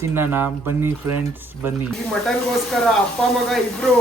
ತಿನ್ನೋಣ ಬನ್ನಿ ಫ್ರೆಂಡ್ಸ್ ಬನ್ನಿ. ಈ ಮಟನ್ಗೋಸ್ಕರ ಅಪ್ಪ ಮಗ ಇಬ್ರು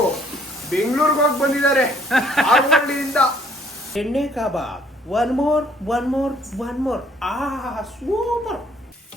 ಬೆಂಗಳೂರಿಗೆ ಹೋಗಿ ಬಂದಿದ್ದಾರೆ. ಎಣ್ಣೆ ಕಬಾಬ್. One more one more one more ಆ ಸೂಪರ್.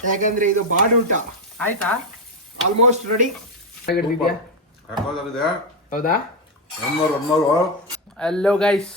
ಯಾಕಂದ್ರೆ ಇದು ಬಾಡೂಟ ಆಯ್ತಾ? ಆಲ್ಮೋಸ್ಟ್ ರೆಡಿ ಹೌದಾ? ಹಲೋ ಗೈಸ್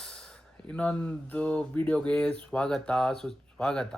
ಇನ್ನೊಂದು ವಿಡಿಯೋಗೆ ಸ್ವಾಗತ ಸುಸ್ವಾಗತ.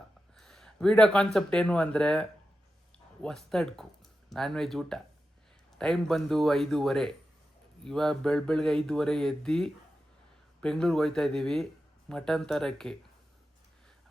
ವಿಡಿಯೋ ಕಾನ್ಸೆಪ್ಟ್ ಏನು ಅಂದರೆ ಹೊಸ್ತಡ್ಕು ನಾನ್ ವೆಜ್ ಊಟ. ಟೈಮ್ ಬಂದು ಐದೂವರೆ. ಇವಾಗ ಬೆಳ ಬೆಳಗ್ಗೆ ಐದೂವರೆ ಎದ್ದು ಬೆಂಗ್ಳೂರಿಗೆ ಹೋಗ್ತಾ ಇದ್ದೀವಿ ಮಟನ್ ತರೋಕ್ಕೆ.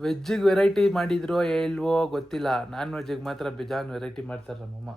ವೆಜ್ಜಿಗೆ ವೆರೈಟಿ ಮಾಡಿದ್ರೋ ಇಲ್ವೋ ಗೊತ್ತಿಲ್ಲ. ನಾನ್ ವೆಜ್ಜಿಗೆ ಮಾತ್ರ ಬೇಜಾನ್ ವೆರೈಟಿ ಮಾಡ್ತಾರೆ ನಮ್ಮಮ್ಮ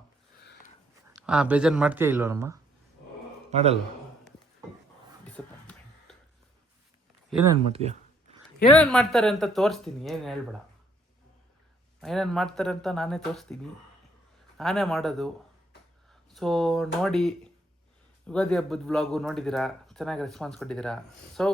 ಹಾಂ ಬೇಜಾನ್ ಮಾಡ್ತೀಯ ಇಲ್ವೋ ನಮ್ಮ ಮಾಡಲ್ಲ ಡಿಸಪಾಯಿಂಟ್ಮೆಂಟ್ ಏನೇನು ಮಾಡ್ತೀಯ? ಏನೇನು ಮಾಡ್ತಾರೆ ಅಂತ ತೋರಿಸ್ತೀನಿ. ಏನು ಹೇಳ್ಬೇಡ. ಏನೇನು ಮಾಡ್ತಾರೆ ಅಂತ ನಾನೇ ತೋರಿಸ್ತೀನಿ. ನಾನೇ ಮಾಡೋದು. ಸೊ ನೋಡಿ, ಯುಗಾದಿ ಹಬ್ಬದ ಬ್ಲಾಗು ನೋಡಿದ್ದೀರಾ? ಚೆನ್ನಾಗಿ ರೆಸ್ಪಾನ್ಸ್ ಕೊಟ್ಟಿದ್ದೀರಾ? ಸೊ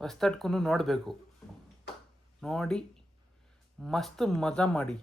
ಹೊಸ್ತಟ್ಕೂ ನೋಡಬೇಕು. ನೋಡಿ, ಮಸ್ತ್ ಮಜಾ ಮಾಡಿ.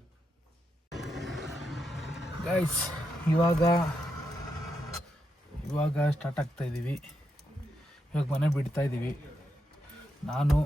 ಗೈಸ್ ಇವಾಗ ಇವಾಗ ಸ್ಟಾರ್ಟ್ ಆಗ್ತಾ ಇದ್ದೀವಿ ಇವಾಗ ಮನೆ ಬಿಡ್ತಾ ಇದ್ದೀವಿ ನಾನು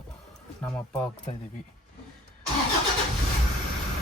ನಮ್ಮಪ್ಪ ಹೋಗ್ತಾ ಇದ್ದೀವಿ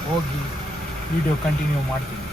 ಹೋಗಿ ವಿಡಿಯೋ ಕಂಟಿನ್ಯೂ ಮಾಡ್ತೀನಿ.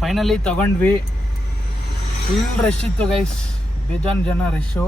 ಫೈನಲಿ ತಗೊಂಡ್ವಿ. ಫುಲ್ ರಶ್ ಇತ್ತು ಗೈಸ್ ಬೇಜಾನ್ ಜನ ರಶ್ಶು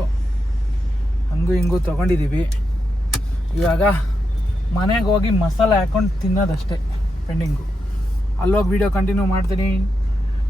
ಹಂಗೂ ಹಿಂಗೂ ತಗೊಂಡಿದ್ದೀವಿ ಇವಾಗ ಮನೆಗೆ ಹೋಗಿ ಮಸಾಲೆ ಹಾಕೊಂಡು ತಿನ್ನೋದಷ್ಟೇ ಪೆಂಡಿಂಗು ಅಲ್ಲೋಗಿ ವಿಡಿಯೋ ಕಂಟಿನ್ಯೂ ಮಾಡ್ತೀನಿ.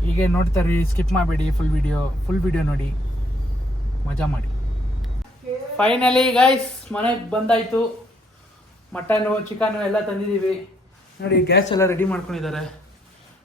ಹೀಗೆ ನೋಡ್ತಾರೆ ಸ್ಕಿಪ್ ಮಾಡಬೇಡಿ ಫುಲ್ ವಿಡಿಯೋ ಫುಲ್ ವಿಡಿಯೋ ನೋಡಿ. ಮಜಾ ಮಾಡಿ. ಫೈನಲಿ ಗೈಸ್ ಮನೆಗೆ ಬಂದಾಯಿತು. ಮಟನು ಚಿಕನು ಎಲ್ಲ ತಂದಿದ್ದೀವಿ ನೋಡಿ ಗ್ಯಾಸ್ ಎಲ್ಲ ರೆಡಿ ಮಾಡ್ಕೊಂಡಿದ್ದಾರೆ.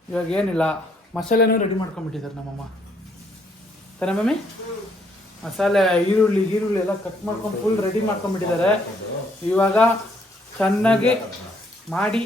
ಇವಾಗ ಏನಿಲ್ಲ, ಮಸಾಲೆನೂ ರೆಡಿ ಮಾಡ್ಕೊಂಡ್ಬಿಟ್ಟಿದ್ದಾರೆ ನಮ್ಮಮ್ಮ. ತಾನೇ ಮಮ್ಮಿ? ಮಸಾಲೆ, ಈರುಳ್ಳಿ ಈರುಳ್ಳಿ ಎಲ್ಲ ಕಟ್ ಮಾಡ್ಕೊಂಡು ಫುಲ್ ರೆಡಿ ಮಾಡ್ಕೊಂಡ್ಬಿಟ್ಟಿದ್ದಾರೆ. ಇವಾಗ ಚೆನ್ನಾಗಿ ಮಾಡಿ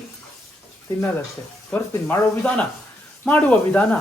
ತಿನ್ನೋದಷ್ಟೇ. ತೋರಿಸ್ತೀನಿ, ಮಾಡುವ ವಿಧಾನ ಮಾಡುವ ವಿಧಾನ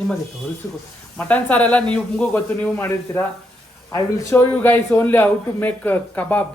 ನಿಮಗೆ ತೋರಿಸಿಗು ಮಟನ್ ಸಾರೆಲ್ಲ ನೀವು, ನಿಮಗೂ ಗೊತ್ತು, ನೀವು ಮಾಡಿರ್ತೀರಾ? I will show you guys only how to make kebab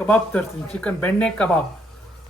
ಕಬಾಬ್ ತೋರಿಸ್ತೀನಿ ಚಿಕನ್ ಬೆಣ್ಣೆ ಕಬಾಬ್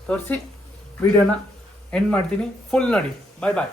ತೋರಿಸಿ. ವಿಡಿಯೋನ ಎಂಡ್ ಮಾಡ್ತೀನಿ. ಫುಲ್ ನೋಡಿ. ಬಾಯ್ ಬಾಯ್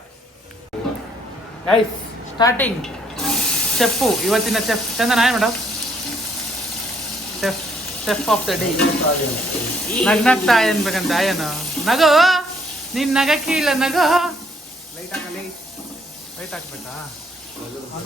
ಗೈಸ್ ಸ್ಟಾರ್ಟಿಂಗ್ ಚೆಪ್ಪು ಇವತ್ತಿನ chef Chandana madam chef chef of the day ನಗ್ನಗ್ತಾ ಅನ್ಬೇಕಂತ ಏನು? ನಗು? ನೀನ್ ನಗಕ್ಕೆ ಇಲ್ಲ ನಗು? ಲೈಟ್ ಹಾಕಲಿ. ಲೈಟ್ ಹಾಕ್ಬೇಕಾ?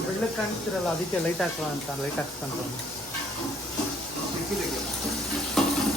ಬೆಳ್ಳಕ್ಕೆ ಕಾಣಿಸ್ತಿರಲ್ಲ ಅದಕ್ಕೆ ಲೈಟ್ ಹಾಕುವ ಅಂತ ಲೈಟ್ ಹಾಕ್ಸ್ಕೊಂತ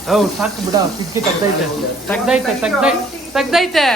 ಹೌದು ಸಾಕು ಬಿಡ ಸಿಕ್ಕಿ ತೆಗ್ದೈತೆ. ತೆಗ್ದೈತೆ ತೆಗ್ದೈ ತೆಗ್ದೈತೆ.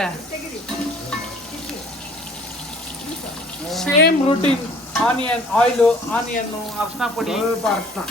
Same routine onion oil onion ಅರ್ಶನ ಪುಡಿ. ಸ್ವಲ್ಪ ಅರ್ಶನ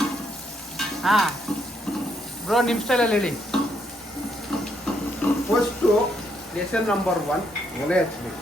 ಹಾ. ಬ್ರೋ ನಿಮ್ಮ ಸ್ಟೈಲಲ್ಲಿ ಹೇಳಿ. ಫಸ್ಟು ಲೆಸನ್ ನಂಬರ್ ಒನ್ ಒಲೆ ಹಚ್ಚಬೇಕು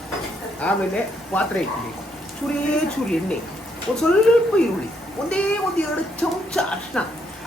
ಆಮೇಲೆ ಪಾತ್ರೆ ಇಟ್ಬೇಕು ಚುರಿ ಚುರಿ ಎಣ್ಣೆ. ಒಂದು ಸ್ವಲ್ಪ ಈರುಳ್ಳಿ ಒಂದೇ ಒಂದು ಎರಡು ಚಮಚ ಅರ್ಶನ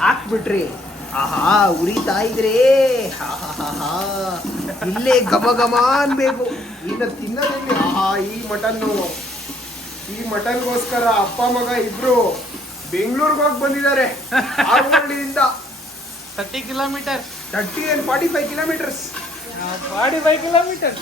ಹಾಕ್ಬಿಟ್ರಿ ಆಹಾ ಉರಿತಾ ಇದ್ರೆ. ಇಲ್ಲೇ ಘಮ ಘಮ ಅನ್ಬೇಕು. ಇನ್ನು ತಿನ್ನೋದ್ರಲ್ಲಿ ಆಹಾ ಈ ಮಟನ್ನು. ಈ ಮಟನ್ಗೋಸ್ಕರ ಅಪ್ಪ ಮಗ ಇಬ್ರು ಬೆಂಗಳೂರಿಗೆ ಹೋಗಿ ಬಂದಿದ್ದಾರೆ. ಹಳ್ಳಿಯಿಂದ ತರ್ಟಿ ಕಿಲೋಮೀಟರ್. ತರ್ಟಿ ಏನ್ forty five kilometres. Forty five kilometre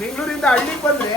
ಬೆಂಗಳೂರಿಂದ ಹಳ್ಳಿಗೆ ಬಂದ್ರೆ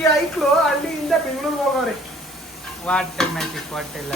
ಈ ಐಕ್ಳು ಹಳ್ಳಿಯಿಂದ ಬೆಂಗಳೂರಿಗೆ ಹೋಗವ್ರೆ. ವಾಟ್ ಮ್ಯಾಜಿಕ್ ವಾಟ್ ಎಲ್ಲ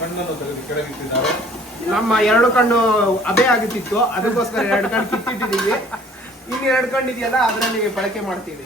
ಕಣ್ಣನ್ನು ತೆಗೆದು ಕೆಳಗಿಟ್ಟಿದ್ದಾರೆ ನಮ್ಮ ಎರಡು ಕಣ್ಣು ಅಬೆ ಆಗುತ್ತಿತ್ತು ಅದಕ್ಕೋಸ್ಕರ ಎರಡು ಕಣ್ಣು ಕಿತ್ತಿಟ್ಟಿದ್ದೀವಿ. ಇನ್ನು ಎರಡು ಕಣ್ಣು ಇದೆಯಲ್ಲ ಅದರಲ್ಲಿ ಬಳಕೆ ಮಾಡ್ತೀವಿ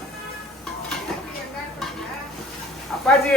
ಅಪ್ಪಾಜಿ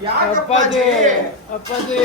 ಅಪ್ಪಾಜಿ ಯಾಕಪ್ಪಾಜಿ ಅಪ್ಪಾಜಿ.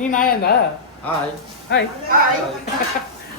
ನೀನ್ ಆಯಂದ ಅಂದ? ಹಾಯ್. ಹಾಯ್. ಹಾಯ್.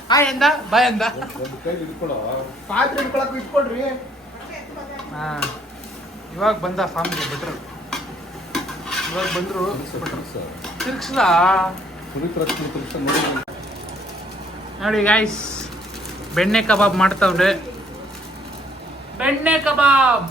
ಹಾಯ್ ಅಂದ? ಬಾಯ್ ಅಂದ? ಒಂದು ಕೈ ಹಿಡ್ಕೊಳೋ ಪಾತ್ರೆ ಇಟ್ಕೊಳಕ್ ಇಟ್ಕೊಳ್ರಿ. ಹಾ. ಇವಾಗ ಬಂದ ಫಾರ್ಮ್ಗೆ ಬಿಟ್ರು. ಇವಾಗ ಬಂದರು. ತಿರ್ಗ್ಸ್ಲಾ ನೋಡಿ ಗಾಯ್ಸ್ ಬೆಣ್ಣೆ ಕಬಾಬ್ ಮಾಡ್ತಾವ್ರೆ. ಬೆಣ್ಣೆ ಕಬಾಬ್!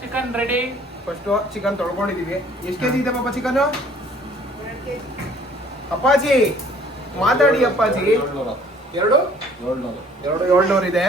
ಚಿಕನ್ ರೆಡಿ ಫಸ್ಟ್ ಚಿಕನ್ ತೊಳ್ಕೊಂಡಿದ್ದೀವಿ ಎಷ್ಟು ಕೆಜಿ ಇದೆ ಪಾಪ ಚಿಕನ್ ಅಪ್ಪಾಜಿ ಮಾತಾಡಿ ಅಪ್ಪಾಜಿ. ಎರಡು? ಎರಡು ಏಳ್ನೂರು ಇದೆ.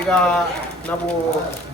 ಈಗ ನಾವು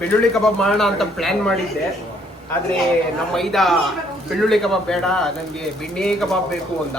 ಬೆಳ್ಳುಳ್ಳಿ ಕಬಾಬ್ ಮಾಡೋಣ ಅಂತ ಪ್ಲಾನ್ ಮಾಡಿದ್ದೆ. ಆದರೆ ನಮ್ಮ ಐದ ಬೆಳ್ಳುಳ್ಳಿ ಕಬಾಬ್ ಬೇಡ ನನಗೆ ಬೆಣ್ಣೆ ಕಬಾಬ್ ಬೇಕು ಅಂದ.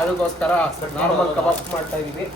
ಅದಕ್ಕೋಸ್ಕರ ನಾರ್ಮಲ್ ಕಬಾಬ್ ಮಾಡ್ತಾ ಇದ್ದೀವಿ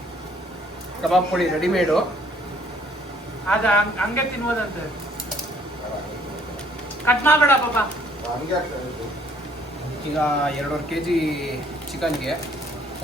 ಕಬಾಬ್ ಪುಡಿ ರೆಡಿಮೇಡು ಅದ ಹಂಗೆ ತಿನ್ಬೋದಂತೆ. ಕಟ್ ಮಾಡಬೇಡ ಪಾಪ. ಈಗ ಎರಡೂವರೆ ಕೆ ಜಿ ಚಿಕನ್ಗೆ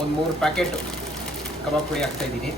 ಒಂದು ಮೂರು ಪ್ಯಾಕೆಟ್ ಕಬಾಬ್ ಪುಡಿ ಹಾಕ್ತಾ ಇದ್ದೀನಿ.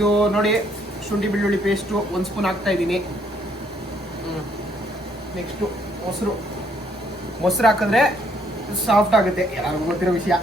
ಇದು ನೋಡಿ ಶುಂಠಿ ಬೆಳ್ಳುಳ್ಳಿ ಪೇಸ್ಟು ಒಂದು ಸ್ಪೂನ್ ಹಾಕ್ತಾ ಇದ್ದೀನಿ. ನೆಕ್ಸ್ಟು ಮೊಸರು. ಮೊಸರು ಹಾಕಿದ್ರೆ ಸಾಫ್ಟ್ ಆಗುತ್ತೆ. ಎಲ್ಲರಿಗೂ ಗೊತ್ತಿರೋ ವಿಷಯ.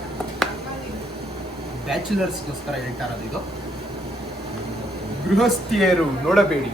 ಬ್ಯಾಚುಲರ್ಸ್ಗೋಸ್ಕರ ಹೇಳ್ತಾ ಇರೋದು ಇದು. ಗೃಹಸ್ಥಿಯರು ನೋಡಬೇಡಿ.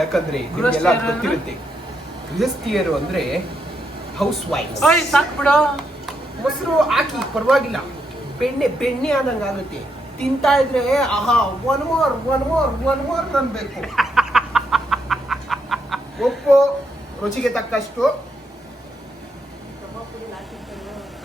ಯಾಕಂದ್ರೆ ಎಲ್ಲ ಗೃಹಸ್ಥಿಯರು ಅಂದ್ರೆ? ಗೊತ್ತಿರುತ್ತೆ. ಗೃಹಸ್ಥಿಯರು ಅಂದ್ರೆ ಹೌಸ್ ವೈಫ್ ಮೊಸರು ಹಾಕಿ ಪರವಾಗಿಲ್ಲ. ಬೆಣ್ಣೆ ಬೆಣ್ಣೆ ಆದಂಗೆ ಆಗುತ್ತೆ ತಿಂತಾ ಇದ್ರೆ ಆಹಾ one more one more one more ಅನ್ಬೇಕು ಉಪ್ಪು ರುಚಿಗೆ ತಕ್ಕಷ್ಟು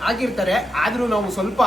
ಆಗಿರ್ತಾರೆ. ಆದ್ರೂ ನಾವು ಸ್ವಲ್ಪ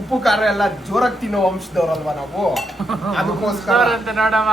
ಉಪ್ಪು ಖಾರ ಎಲ್ಲ ಜೋರಾಗಿ ತಿನ್ನೋ ವಂಶದವ್ರಲ್ವಾ ನಾವು? ಅದಕ್ಕೋಸ್ಕರ. ಅಂತ ನೋಡಮ್ಮ.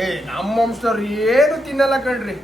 ಏ ನಮ್ಮ ವಂಶದವ್ರು ಏನು ತಿನ್ನಲ್ಲ ಕಣ್ರಿ.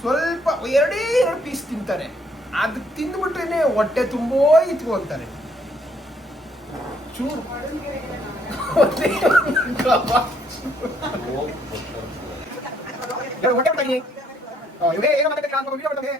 ಸ್ವಲ್ಪ ಎರಡೇ ಎರಡು ಪೀಸ್ ತಿಂತಾರೆ. ಅದು ತಿಂದ್ಬಿಟ್ರೇನೆ ಹೊಟ್ಟೆ ತುಂಬೋ ಇತ್ಕೋತಾರೆ. ಅಂತಾರೆ ಚೂರು ಹೊಟ್ಟೆ ಬಿಟ್ಟಾಗಿ. ಇವೇ ಏನೋ ಮಾತಾಡ್ತಾರೆ.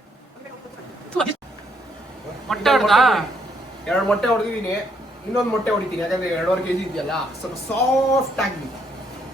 ಮೊಟ್ಟೆ ಹೊಡ್ದಾ. ಎರಡು ಮೊಟ್ಟೆ ಹೊಡೆದಿದ್ದೀನಿ. ಇನ್ನೊಂದು ಮೊಟ್ಟೆ ಹೊಡಿತೀನಿ. ಯಾಕಂದ್ರೆ ಎರಡೂವರೆ ಕೆ ಜಿ ಇದೆಯಲ್ಲ ಸ್ವಲ್ಪ ಸಾಫ್ಟ್ ಆಗಿ.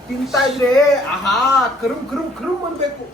ತಿಂತಾ ಇದ್ರೆ ಆಹಾ ಕರುಮ್ ಕರುಮ್ ಕರುಮ್ ಅನ್ಬೇಕು.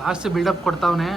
ಜಾಸ್ತಿ ಬಿಲ್ಡಪ್ ಕೊಡ್ತಾವನೆ.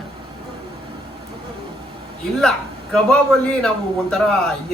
ಇಲ್ಲ ಕಬಾಬಲ್ಲಿ ನಾವು ಒಂಥರ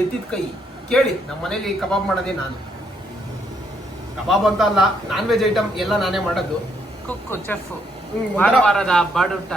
ಎತ್ತಿದ ಕೈ. ಕೇಳಿ ನಮ್ಮ ಮನೇಲಿ ಕಬಾಬ್ ಮಾಡೋದೇ ನಾನು. ಕಬಾಬ್ ಅಂತ ಅಲ್ಲ ನಾನ್ ವೆಜ್ ಐಟಮ್ ಎಲ್ಲ ನಾನೇ ಮಾಡೋದು. ಕುಕ್ಕು ಚೆಫ್ ವಾರ ಒಂಥರ- ವಾರದ ಬಾಡುಟ.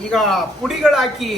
ಈಗ ಪುಡಿಗಳು ಹಾಕಿ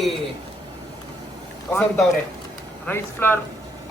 ರೈಸ್ ಫ್ಲವರ್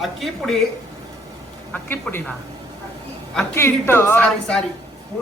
ಅಕ್ಕಿ ಪುಡಿ. ಅಕ್ಕಿ ಪುಡಿನ? ಅಕ್ಕಿ ಹಿಟ್ಟು ಸಾರಿ ಸಾರಿ.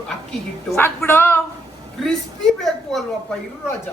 ಅಕ್ಕಿ ಹಿಟ್ಟು. ಸಾಕ್ ಬಿಡು ಕ್ರಿಸ್ಪಿ ಬೇಕು ಅಲ್ವಪ್ಪ ಇರು ರಾಜ.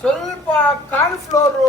ಸ್ವಲ್ಪ ಕಾರ್ನ್ ಫ್ಲೋರು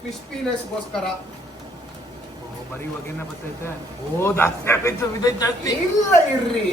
ಕ್ರಿಸ್ಪಿನೆಸ್ಗೋಸ್ಕರ ಬರೀ ಹೊಗೆನೆ ಬರ್ತೈತೆ? ಓ ಜಾಸ್ತಿ ಆಗೋಯ್ತು ಬಿದ್ದೈತೆ ಜಾಸ್ತಿ. ಇಲ್ಲ ಇರ್ರಿ.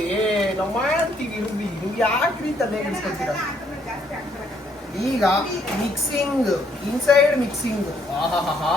ನಾವು ಮಾಡ್ತೀವಿ ಇರ್ರಿ. ನೀವು ಯಾಕ್ರಿ ತಲೆ ಕೆಡಿಸ್ಕೊತೀರ? ಈಗ ಮಿಕ್ಸಿಂಗ್ ಇನ್ಸೈಡ್ ಮಿಕ್ಸಿಂಗ್ ಆಹಾಹಾ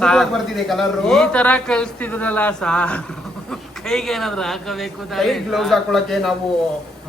ಸಾರ್, ಅದು ಬರ್ತಿದೆ ಕಲರ್ ಈ ತರ ಕಲಿಸ್ತಿದ್ರಲ್ಲ ಸಾ ಕೈಗೆ ಏನಾದ್ರು ಹಾಕಬೇಕು ಕೈ ಗ್ಲೌಸ್ ಹಾಕೊಳಕ್ಕೆ ನಾವು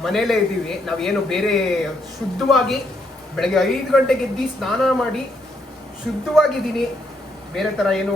ಮನೇಲೇ ಇದ್ದೀವಿ. ನಾವೇನು ಬೇರೆ ಶುದ್ಧವಾಗಿ ಬೆಳಗ್ಗೆ ಐದು ಗಂಟೆಗೆ ಎದ್ದು ಸ್ನಾನ ಮಾಡಿ ಶುದ್ಧವಾಗಿದ್ದೀನಿ. ಬೇರೆ ತರ ಏನು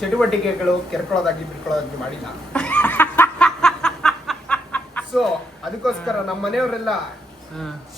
ಚಟುವಟಿಕೆಗಳು ಕೆರ್ಕೊಳ್ಳೋದಾಗಿ ಬಿಡ್ಕೊಳ್ಳೋದಾಗಿ ಮಾಡಿಲ್ಲ. ಸೊ ಅದಕ್ಕೋಸ್ಕರ ನಮ್ಮ ಮನೆಯವರೆಲ್ಲ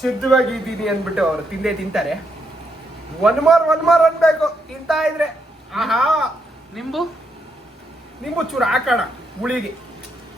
ಶುದ್ಧವಾಗಿ ಇದ್ದೀನಿ ಅಂದ್ಬಿಟ್ಟು ಅವರು ತಿಂದೇ ತಿಂತಾರೆ. ಒನ್ ಮಾರ್ ಒನ್ ಮಾರ್ ಅನ್ಬೇಕು. ತಿಂತಾ ಇದ್ರೆ. ಆಹಾ. ನಿಂಬು? ನಿಂಬು ಚೂರು ಹಾಕೋಣ ಹುಳಿಗೆ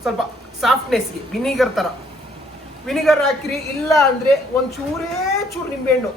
ಸ್ವಲ್ಪ ಸಾಫ್ಟ್ನೆಸ್ಗೆ ವಿನಿಗರ್ ಥರ ವಿನಿಗರ್ ಹಾಕಿರಿ ಇಲ್ಲ ಅಂದರೆ ಒಂದು ಚೂರೇ ಚೂರು ನಿಂಬೆಹಣ್ಣು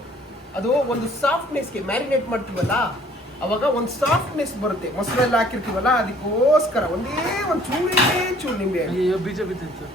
ಅದು ಒಂದು ಸಾಫ್ಟ್ನೆಸ್ಗೆ ಮ್ಯಾರಿನೇಟ್ ಮಾಡ್ತೀವಲ್ಲ ಅವಾಗ ಒಂದು ಸಾಫ್ಟ್ನೆಸ್ ಬರುತ್ತೆ. ಮೊಸರೆಲ್ಲ ಹಾಕಿರ್ತೀವಲ್ಲ ಅದಕ್ಕೋಸ್ಕರ ಒಂದೇ ಒಂದು ಚೂರೇ ಚೂರು ನಿಂಬೆ ಅಯ್ಯೋ ಬೀಜ ಬಿದ್ದಿತ್ತು.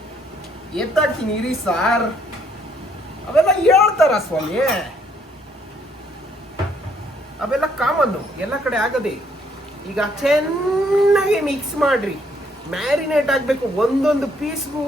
ಎತ್ತಾಕ್ತೀನಿ ಇರಿ ಸಾರ್. ಅವೆಲ್ಲ ಹೇಳ್ತಾರ ಸ್ವಾಮಿ. ಅವೆಲ್ಲ ಕಾಮನ್ನು ಎಲ್ಲ ಕಡೆ ಆಗದೆ. ಈಗ ಚೆನ್ನಾಗಿ ಮಿಕ್ಸ್ ಮಾಡ್ರಿ. ಮ್ಯಾರಿನೇಟ್ ಆಗಬೇಕು. ಒಂದೊಂದು ಪೀಸ್ಗೂ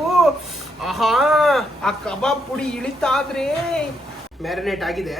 ಆಹಾ ಆ ಕಬಾಬ್ ಪುಡಿ ಇಳಿತಾದ್ರೆ. ಮ್ಯಾರಿನೇಟ್ ಆಗಿದೆ.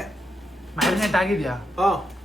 ಮ್ಯಾರಿನೇಟ್ ಆಗಿದ್ಯಾ? ಮ್ಯಾರಿನೇಟ್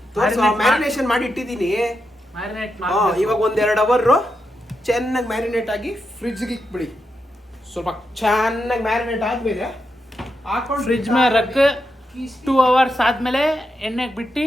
ಮ್ಯಾರಿನೇಷನ್ ಮಾಡಿ ಇಟ್ಟಿದ್ದೀನಿ. ಮ್ಯಾರಿನೇಟ್ ಮಾಡಿ ಇವಾಗ ಒಂದೆರಡು ಅವರ್ ಚೆನ್ನಾಗಿ ಮ್ಯಾರಿನೇಟ್ ಆಗಿ ಫ್ರಿಜ್ಗೆ ಇಕ್ಬಿಡಿ ಸ್ವಲ್ಪ ಚೆನ್ನಾಗಿ ಮ್ಯಾರಿನೇಟ್ ಆದ್ಮೇಲೆ ಹಾಕೊಂಡು ಫ್ರಿಜ್ ಮೇಲೆ ರಕ್ ಟೂ ಅವರ್ಸ್ ಆದ್ಮೇಲೆ ಎಣ್ಣೆಗೆ ಬಿಟ್ಟು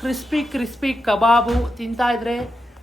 ಕ್ರಿಸ್ಪಿ ಕ್ರಿಸ್ಪಿ ಕಬಾಬು ತಿಂತಾ ಇದ್ರೆ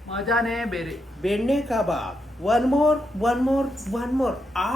ಮಜಾನೇ ಬೇರೆ. ಬೆಣ್ಣೆ ಕಬಾಬ್ one more one more one more ಆ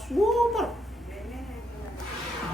ಸೂಪರ್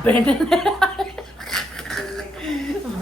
ಬೆಣ್ಣೆ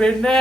ಬೆಣ್ಣೆ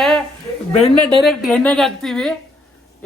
ಬೆಣ್ಣೆ ಡೈರೆಕ್ಟ್ ಎಣ್ಣೆಗೆ ಹಾಕ್ತೀವಿ.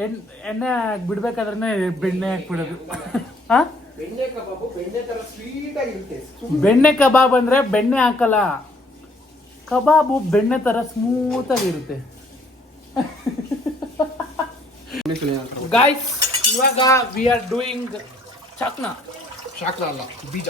ಎಣ್ಣೆ ಎಣ್ಣೆ ಬಿಡ್ಬೇಕಾದ್ರೆ ಬೆಣ್ಣೆ ಹಾಕ್ಬಿಡೋದು. ಹಾ ಬೆಣ್ಣೆ ಕಬಾಬು ಬೆಣ್ಣೆ ತರ ಸ್ವೀಟ್ ಆಗಿರುತ್ತೆ ಬೆಣ್ಣೆ ಕಬಾಬ್ ಅಂದ್ರೆ ಬೆಣ್ಣೆ ಹಾಕಲ್ಲ. ಕಬಾಬು ಬೆಣ್ಣೆ ತರ ಸ್ಮೂತ್ ಆಗಿರುತ್ತೆ ಗಾಯ್ಸ್ ಇವಾಗ ವಿ ಆರ್ ಡೂಯಿಂಗ್ ಚಕ್ನ ಶಾಕ್ರ ಅಲ್ಲ ಬೀಜ.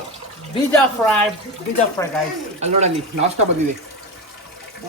ಬೀಜ ಫ್ರೈ ಬೀಜ ಫ್ರೈ ಗಾಯ್ಸ್ ಅಲ್ಲಿ ನೋಡಲ್ಲಿ ನಾಷ್ಟ ಬಂದಿದೆ.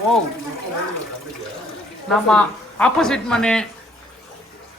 ಓ ನಮ್ಮ ಆಪೋಸಿಟ್ ಮನೆ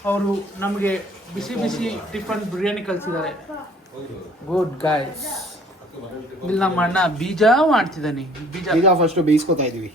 ಅವರು ನಮಗೆ ಬಿಸಿ ಬಿಸಿ ಟಿಫನ್ ಬಿರಿಯಾನಿ ಕಲಿಸಿದ್ದಾರೆ ಗುಡ್ ಗಾಯ್ಸ್ ಇಲ್ಲಿ ನಮ್ಮ ಅಣ್ಣ ಬೀಜ ಮಾಡ್ತಿದ್ದಾನೆ. ಬೀಜ ಈಗ ಫಸ್ಟ್ ಬೇಯಿಸ್ಕೊತಾ ಇದೀವಿ.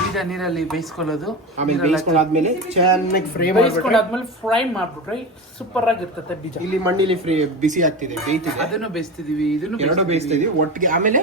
ಬೀಜ ನೀರಲ್ಲಿ ಬೇಯಿಸ್ಕೊಳ್ಳೋದು. ಆಮೇಲೆ ಬೇಯಿಸ್ಕೊಂಡಾದ್ಮೇಲೆ ಚೆನ್ನಾಗಿ ಫ್ರೈ ಬೇಯಿಸ್ಕೊಂಡಾದ್ಮೇಲೆ ಫ್ರೈ ಮಾಡ್ಬಿಟ್ರೆ ಸೂಪರ್ ಆಗಿರ್ತದೆ ಬೀಜ. ಇಲ್ಲಿ ಮಣ್ಣಿಲಿ ಫ್ರೈ ಬಿಸಿ ಆಗ್ತಿದೆ ಬೇಯ್ತಿದೆ. ಅದನ್ನು ಬೇಯಿಸ್ತಿದೀವಿ ಇದನ್ನು ಎರಡು ಬೇಯಿಸ್ತಿದೀವಿ ಒಟ್ಟಿಗೆ ಆಮೇಲೆ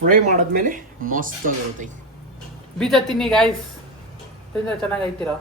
ಫ್ರೈ ಮಾಡಿದ್ಮೇಲೆ ಮಸ್ತ್ ಆಗಿರುತ್ತೆ. ಬೀಜ ತಿನ್ನಿ ಗಾಯ್ಸ್ ತಿಂದ್ರೆ ಚೆನ್ನಾಗೈತೀರಾ?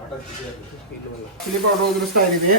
ಚಿಲ್ಲಿ ಪೌಡರ್ ಉದುರಿಸ್ತಾ ಇದೀವಿ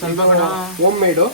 ಸ್ವಲ್ಪ. ಹೋಮ್ ಮೇಡು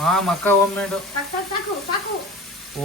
ಹಾ ಮಕ್ಕ ಹೋಮ್ ಸಾಕು ಸಾಕು ಸಾಕು. ಓ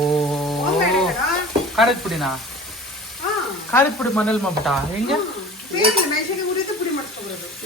ಖಾರದ ಪುಡಿನಾ? ಖಾರದ ಪುಡಿ ಮನೇಲಿ ಮಾಡ್ಬಿಟ್ಟ? ಹೆಂಗೆ?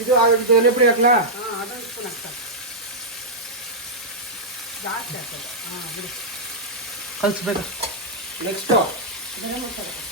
ಇದು ಪುಡಿ ಹಾಕ್ಲಾ? ಕಲ್ಸ್ಬೇಕ ನೆಕ್ಸ್ಟ್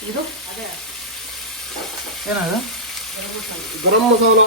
ಇದು ಏನದು? ಗರಂ ಮಸಾಲ.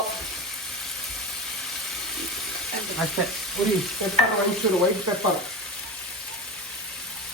ಅಷ್ಟೇ. ಉರಿ ಪೆಪ್ಪರ್ ಒಂಚೂರು ವೈಟ್ ಪೆಪ್ಪರ್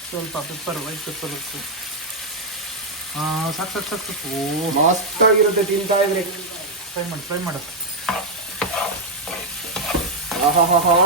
ಸ್ವಲ್ಪ ಪೆಪ್ಪರ್ ವೈಟ್ ಪೆಪ್ಪರ್ ಹಾಂ ಸಾಕು ಸಾಕು ಸಾಕು ಸಾಕು. ಓ. ಮಸ್ತ್ ಆಗಿರುತ್ತೆ ತಿಂತಾ ಇದ್ರೆ. ಫ್ರೈ ಮಾಡಿ ಫ್ರೈ ಮಾಡು. ಹಾ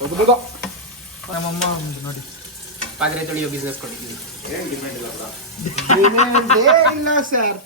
ಅದ್ಭುತ. ನಮ್ಮಮ್ಮ ನೋಡಿ. ಪಾತ್ರೆ ತೊಳೆಯೋ ಬಿಸ್ನೆಸ್ ಕೊಟ್ಟಿದ್ದೀನಿ ಇದೇ ಇಲ್ಲ ಸರ್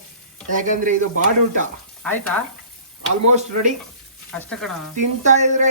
ಯಾಕಂದ್ರೆ ಇದು ಬಾಡೂಟ ಆಯ್ತಾ? ಆಲ್ಮೋಸ್ಟ್ ರೆಡಿ ಅಷ್ಟೇ ಕಣ. ತಿಂತಾ ಇದ್ರೆ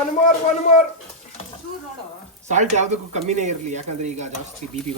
one more one more salt ಯಾವ್ದಕ್ಕೂ ಕಮ್ಮಿನೇ ಇರಲಿ ಯಾಕಂದ್ರೆ ಈಗ ಜಾಸ್ತಿ ಬಿ ಪಿ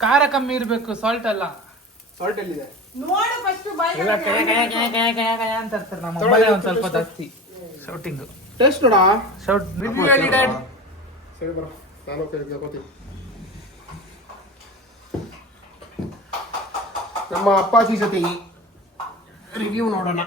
ಖಾರ ಕಮ್ಮಿ ಇರಬೇಕು ಸಾಲ್ಟ್ ಅಲ್ಲ. ಸಾಲ್ಟ್ ಎಲ್ಲಿದೆ? ನೋಡು ಫಸ್ಟ್ ಬಾಯಿ ಎಲ್ಲ ಕಯ ಕಯ ಕಯ ಕಯ ಕಯ ಕಯ ಅಂತ ಇರ್ತಾರೆ ನಮ್ಮ ಅಮ್ಮನೇ ಸ್ವಲ್ಪ ಜಾಸ್ತಿ ಶೌಟಿಂಗ್ ಟೇಸ್ಟ್ ನೋಡ? ಶೌಟ್ ರಿವ್ಯೂ ಹೇಳಿ ಡ್ಯಾಡ್ ಸರಿ ಬರ ನಾನು ಕೇಳ್ಕೊತೀನಿ ನಮ್ಮ ಅಪ್ಪಾಜಿ ಜೊತೆ ರಿವ್ಯೂ ನೋಡೋಣ.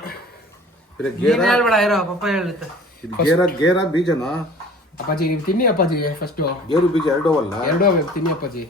ಇದು ನೀನ್ ಗೇರ ಹೇಳ್ಬೇಡ ಇರೋ ಪಪ್ಪ ಹೇಳುತ್ತೆ ಇದು ಗೇರ ಗೇರ ಬೀಜನಾ? ಅಪ್ಪಾಜಿ ನೀವು ತಿನ್ನಿ ಅಪ್ಪಾಜಿ ಫಸ್ಟ್ ಗೇರು ಬೀಜ ಎರಡು ಅಲ್ಲ? ಎರಡೂ ಅವೆ ತಿನ್ನಿ ಅಪ್ಪಾಜಿ.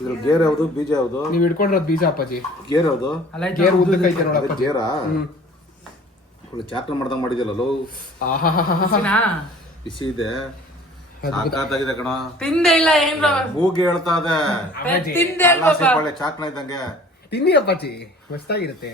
ಇದ್ರ ಗೇರ್ ಯಾವ್ದು? ಬೀಜ ಯಾವ್ದು? ನೀವು ಇಟ್ಕೊಂಡಿರೋದು ಬೀಜ ಅಪ್ಪಾಜಿ. ಗೇರ್ ಯಾವ್ದು? ಅಲ್ಲ ಗೇರ್ ಉದ್ದಕ್ಕೆ ಐತೆ ನೋಡ ಅದೇ ಅಪ್ಪಾಜಿ. ಗೇರಾ? ಒಳ್ಳೆ ಚಾಟ್ರ್ ಮಾಡ್ದಂಗ್ ಮಾಡಿದ್ಯಲ್ಲ ಲೋ. ಬಿಸಿ ಇದೆ. ಸಾಕಾಗಿದೆ ಕಣ. ತಿಂದೆ ಇಲ್ಲ ಏನ್ ಮೂಗಿ ಹೇಳ್ತಾ ಇದೆ. ತಿಂದೆ ಒಳ್ಳೆ ಚಾಕ್ನ ಇದ್ದಂಗೆ. ತಿನ್ನಿ ಅಪ್ಪಾಜಿ ಮಸ್ತಾಗಿರುತ್ತೆ.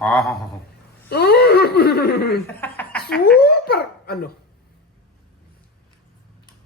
ಹಾ ಹಾ ಹಾ ಸೂಪರ್ ಅನ್ನು.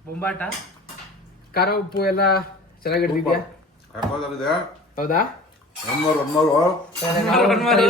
ಬೊಂಬಾಟ? ಖಾರ ಉಪ್ಪು ಎಲ್ಲ ಚೆನ್ನಾಗಿಡ್ತಿದ್ಯಾ ಯಾಕೋದಾಗಿದೆ ಹೌದಾ?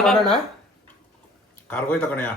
ಮಾಡೋಣ. ಕಾರ್ಗೋಯ್ತ ಕಣಯ್ಯ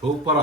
ಸೂಪರ.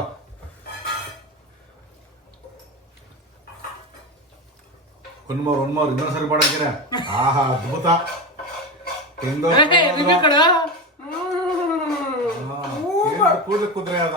ಒನ್ಮೂರು ಒನ್ಮೂರು ಇನ್ನೊಂದ್ ಸರಿ ಮಾಡಂಗಿರ ಆಹಾ ಅದ್ಭುತ. ತಿಂದು ಕೂದಲು ಕುದ್ರೆ ಅದ.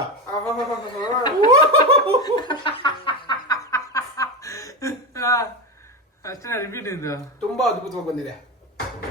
ಅಷ್ಟೇ ರಿವ್ಯೂ ನಿಂದು. ತುಂಬಾ ಅದ್ಭುತವಾಗಿ ಬಂದಿದೆ.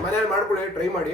ಮನೆಯಲ್ಲಿ ಮಾಡ್ಕೊಳ್ಳಿ ಟ್ರೈ ಮಾಡಿ.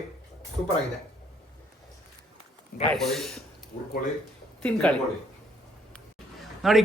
ಸೂಪರ್ ಆಗಿದೆ. ತಿನ್ಕೊಳ್ಳಿ. ನೋಡಿ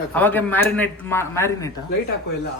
ಹಾಕು. ಅವಾಗ ಮ್ಯಾರಿನೇಟ್ ಮ್ಯಾರಿನೇಟ್ ಲೈಟ್ ಹಾಕೋ ಎಲ್ಲ.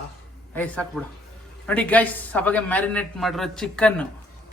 ಏ ಸಾಕು ಬಿಡು. ನೋಡಿ ಗೈಸ್ ಅವಾಗ ಮ್ಯಾರಿನೇಟ್ ಮಾಡಿರೋ ಚಿಕನ್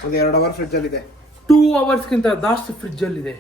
ಒಂದು ಎರಡು ಅವರ್ ಫ್ರಿಜ್ ಅಲ್ಲಿ ಇದೆ ಟೂ ಅವರ್ಸ್ಗಿಂತ ಜಾಸ್ತಿ ಫ್ರಿಜ್ಜಲ್ಲಿದೆ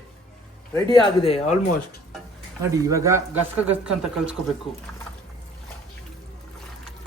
ರೆಡಿ ಆಗಿದೆ ಆಲ್ಮೋಸ್ಟ್ ನೋಡಿ ಇವಾಗ ಗಸ್ಕ ಗಸ್ಕ ಅಂತ ಕಲ್ಸ್ಕೋಬೇಕು.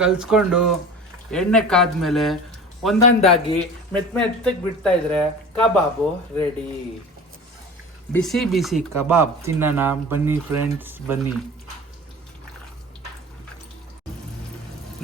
ಕಲ್ಸ್ಕೊಂಡು ಎಣ್ಣೆ ಕಾದ್ಮೇಲೆ ಒಂದೊಂದಾಗಿ ಮೆತ್ತ ಮೆತ್ತಗೆ ಬಿಡ್ತಾ ಇದ್ರೆ ಕಬಾಬು ರೆಡಿ ಬಿಸಿ ಬಿಸಿ ಕಬಾಬ್ ತಿನ್ನೋಣ ಬನ್ನಿ ಫ್ರೆಂಡ್ಸ್ ಬನ್ನಿ.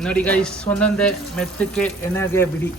ನೋಡಿ ಗೈಸ್ ಒಂದೊಂದೇ ಮೆತ್ತಕ್ಕೆ ಎಣ್ಣೆಗೆ ಬಿಡಿ.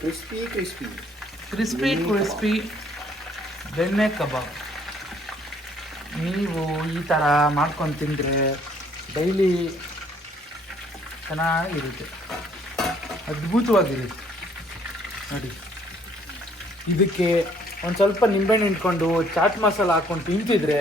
ಕ್ರಿಸ್ಪಿ ಕ್ರಿಸ್ಪಿ ಕ್ರಿಸ್ಪಿ ಕ್ರಿಸ್ಪಿ ಬೆಣ್ಣೆ ಕಬಾಬ್. ನೀವು ಈ ಥರ ಮಾಡ್ಕೊಂಡು ತಿಂದರೆ ಡೈಲಿ ಚೆನ್ನಾಗಿರುತ್ತೆ. ಅದ್ಭುತವಾಗಿರುತ್ತೆ ನೋಡಿ. ಇದಕ್ಕೆ ಒಂದು ಸ್ವಲ್ಪ ನಿಂಬೆಹಣ್ಣು ಹಿಂಡ್ಕೊಂಡು ಚಾಟ್ ಮಸಾಲ ಹಾಕೊಂಡು ತಿಂತಿದ್ರೆ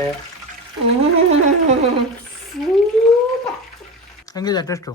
ಹೆಂಗಿದೆ ಟೇಸ್ಟು?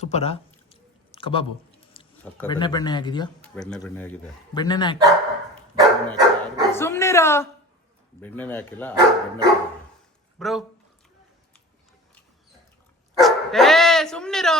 ಸೂಪರಾ? ಕಬಾಬು? ಬೆಣ್ಣೆ ಬೆಣ್ಣೆ ಆಗಿದೆಯಾ? ಬೆಣ್ಣೆ ಬೆಣ್ಣೆ ಆಗಿದೆ. ಬೆಣ್ಣೆನೇ ಹಾಕಿ. ಸುಮ್ನೀರ? ಬೆಣ್ಣೆನೆ ಹಾಕಿಲ್ಲ ಬೆಣ್ಣೆ. ಬ್ರೋ. ಏ ಸುಮ್ನಿರೋ?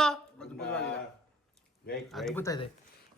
ಅದ್ಭುತ ಇದೆ.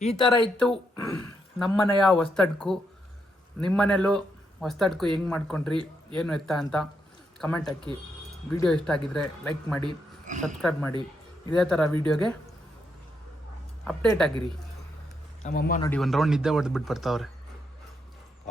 ಈ ಥರ ಇತ್ತು ನಮ್ಮನೆಯ ಹೊಸ್ತಡ್ಕು. ನಿಮ್ಮನೇಲೂ ಹೊಸ್ತಡ್ಕು ಹೆಂಗೆ ಮಾಡ್ಕೊಂಡ್ರಿ? ಏನು ಎತ್ತ ಅಂತ ಕಮೆಂಟ್ ಹಾಕಿ. ವಿಡಿಯೋ ಇಷ್ಟ ಆಗಿದ್ರೆ ಲೈಕ್ ಮಾಡಿ ಸಬ್ಸ್ಕ್ರೈಬ್ ಮಾಡಿ. ಇದೇ ಥರ ವಿಡಿಯೋಗೆ ಅಪ್ಡೇಟ್ ಆಗಿರಿ. ನಮ್ಮಮ್ಮ ನೋಡಿ ಒಂದು ರೌಂಡ್ ನಿದ್ದೆ ಹೊಡೆದ್ಬಿಟ್ಟು ಬರ್ತಾವ್ರೆ.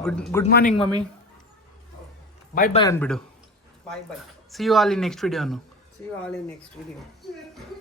Good good morning mummy. Bye bye ಅಂದ್ಬಿಡು. Bye bye see you all in next ವಿಡಿಯೋನು see you all in next video